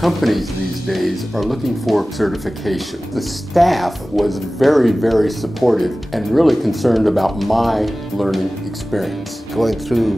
companies these days are looking for certification. The staff was very, very supportive and really concerned about my learning experience. Going through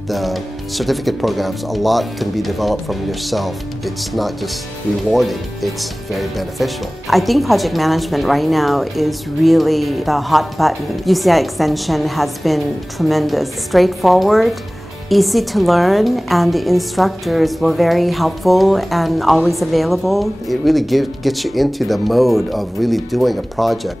the certificate programs, a lot can be developed from yourself. It's not just rewarding, it's very beneficial. I think project management right now is really the hot button. UCI Extension has been tremendous, straightforward, easy to learn, and the instructors were very helpful and always available. It really give, gets you into the mode of really doing a project.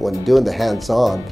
When doing the hands-on,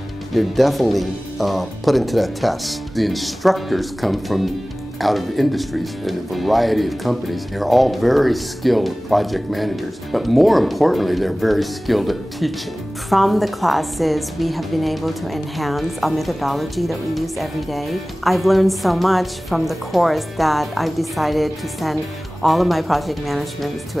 you're definitely uh, put into that test. The instructors come from out of industries and a variety of companies. They're all very skilled project managers, but more importantly, they're very skilled at teaching. From the classes, we have been able to enhance our methodology that we use every day. I've learned so much from the course that I've decided to send all of my project managements to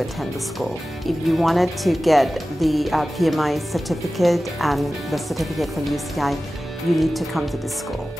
attend the school. If you wanted to get the uh, PMI certificate and the certificate from UCI, you need to come to the school.